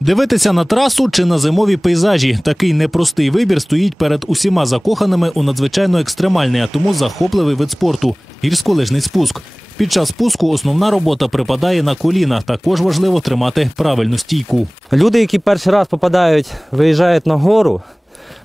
Дивитися на трасу чи на зимові пейзажі. Такий непростий вибір стоїть перед усіма закоханими у надзвичайно екстремальний, а тому захопливий вид спорту гірськолижний спуск. Під час спуску основна робота припадає на коліна. Також важливо тримати правильну стійку. Люди, які перший раз попадають, виїжджають на гору,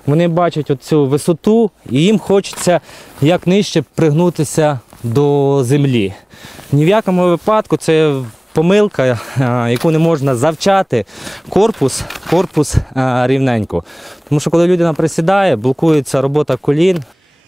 вони бачать оцю висоту і їм хочеться як нижче пригнутися до землі. Ні в якому випадку це помилка, яку не можна завчати корпус, корпус рівненько. Тому що коли людина присідає, блокується робота колін,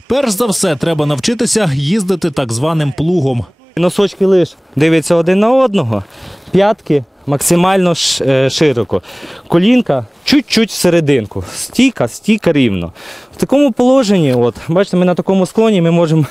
Перш за все, треба навчитися їздити так званим плугом. Носочки лиш дивляться один на одного, п'ятки максимально е, широко. Колінка чуть-чуть всерединку. Стійка, стійка рівно. В такому положенні, от, бачите, ми на такому склоні ми можемо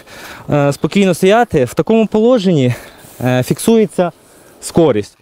е, спокійно стояти. В такому положенні е, фіксується скорість.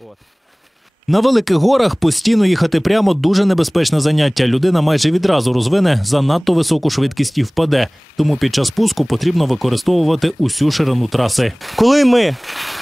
На великих горах постійно їхати прямо дуже небезпечне заняття. Людина майже відразу розвине занадто високу швидкість і впаде. Тому під час пуску потрібно використовувати усю ширину траси. Коли ми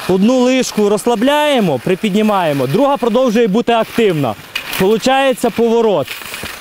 одну лишку розслабляємо, припіднімаємо, друга продовжує бути активна. Получається поворот.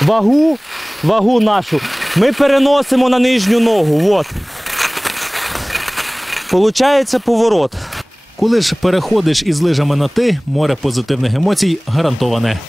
Вагу, вагу нашу ми переносимо на нижню ногу. От. Получається поворот. Коли ж переходиш із лижами на ти, море позитивних емоцій гарантоване.